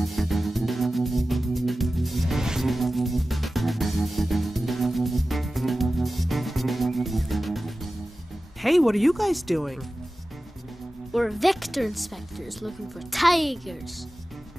Hey, what are you guys doing? We're vector inspectors looking for tigers.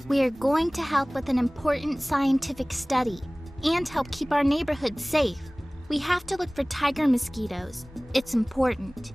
We are going to help with an important scientific study and help keep our neighborhood safe. We have to look for tiger mosquitoes. It's important.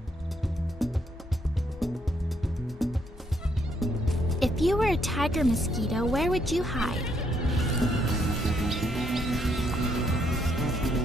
If you were a tiger mosquito, where would you hide?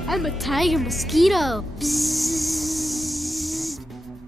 I'm a tiger mosquito. Bzzz.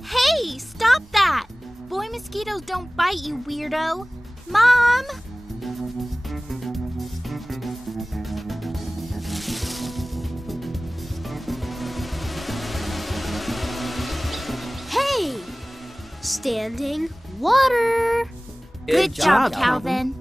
Hey, stop that! Boy mosquitoes don't bite you, weirdo. Mom! Hey! Standing water. Good, job, job, Calvin.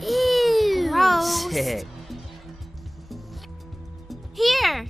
Ew. Gross. Sick. Here!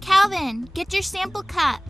Calvin, get your sample cup.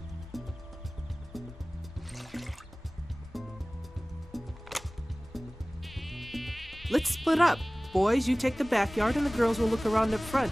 Let's split up. Boys, you take the backyard and the girls will look around up front.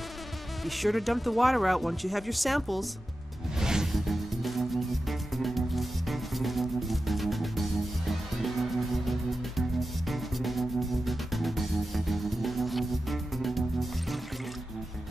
Be sure to dump the water out once you have your samples.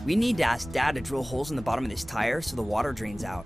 We need to ask Dad to drill holes in the bottom of this tire so the water drains out.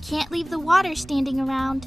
Can't leave the water standing around.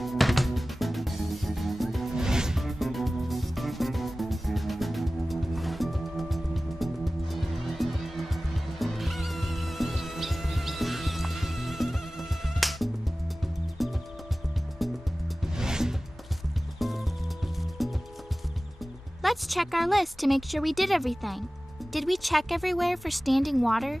Let's check our list to make sure we did everything. Did we check everywhere for standing water?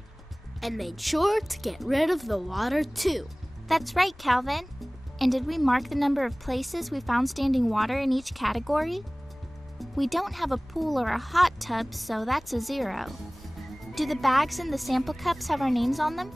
And made sure to get rid of the water too. That's right, Calvin. And did we mark the number of places we found standing water in each category? We don't have a pool or a hot tub, so that's a zero. Do the bags and the sample cups have our names on them?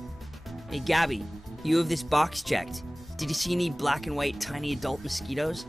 Hey, Gabby, you have this box checked. Did you see any black and white tiny adult mosquitoes?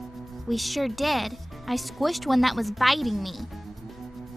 We sure did. I squished one that was biting me.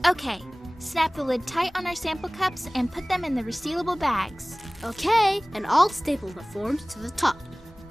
Okay, snap the lid tight on our sample cups and put them in the resealable bags. Okay, and I'll staple the forms to the top.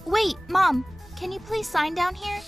Wait, Mom, can you please sign down here?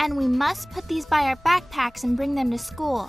And we must put these by our backpacks and bring them to school.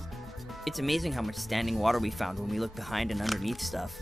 It's amazing how much standing water we found when we looked behind and underneath stuff.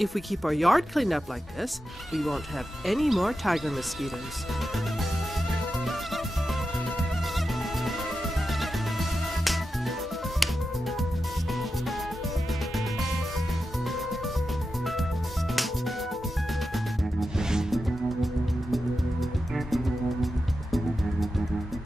If we keep our yard cleaned up like this, we won't have any more tiger mosquitoes.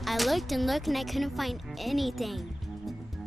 I looked and looked and I couldn't find anything.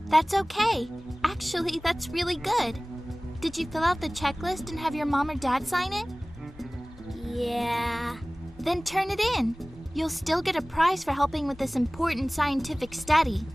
That's okay. Actually, that's really good. Did you fill out the checklist and have your mom or dad sign it? Yeah. Then turn it in. You'll still get a prize for helping with this important scientific study.